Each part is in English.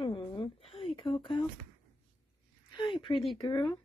Oh, hi, Coco. Hi, pretty girl.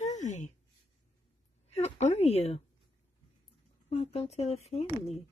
Hi. How are you? Welcome to the family.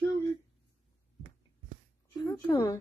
Chewy. Welcome.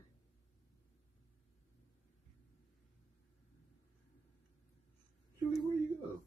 Chewy, where you go?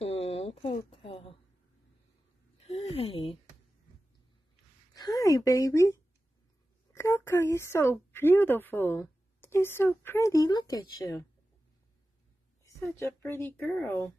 Oh, Coco. Hi. Hi, baby. Coco, you're so beautiful. You're so pretty. Look at you. You're such a pretty girl.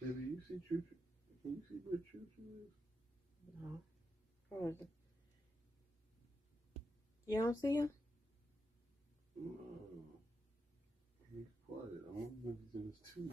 Baby, you see Choo Choo? Can you see where Choo Choo is? No. It? You don't see him? No. He's quiet. I wonder if he's in his tube.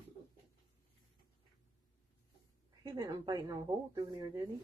He didn't bite no hole through there, did he?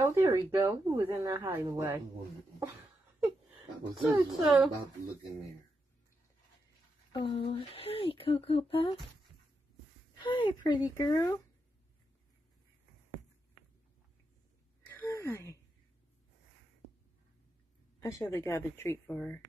Oh, there we go. Who was in. That was Choo this one about to look in there. Oh, hi, Coco Puff. Hi, pretty girl. Hi. I should have got a treat for her.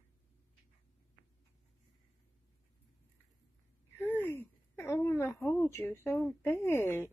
Hi. I want to hold you so bad. Oh,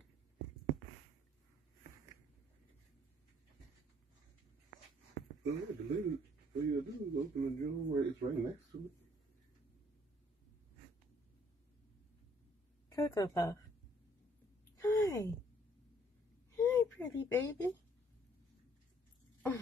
yeah, the lid, all you gotta do is open the drawer where it's right next to it. Coco Puff. Hi. Hi, pretty baby.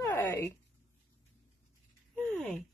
Hi. Hi.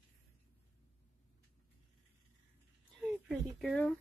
Hi, pretty girl.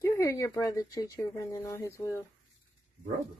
You hear your brother Choo Choo running on his wheel? Brother.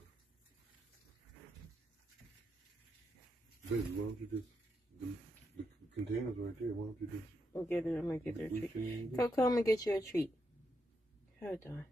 Baby, why don't you just, the, the container's right there, why don't you just I'll get it. I'm gonna get reach treat. and? Coco, I'm gonna get you a treat. Hold on.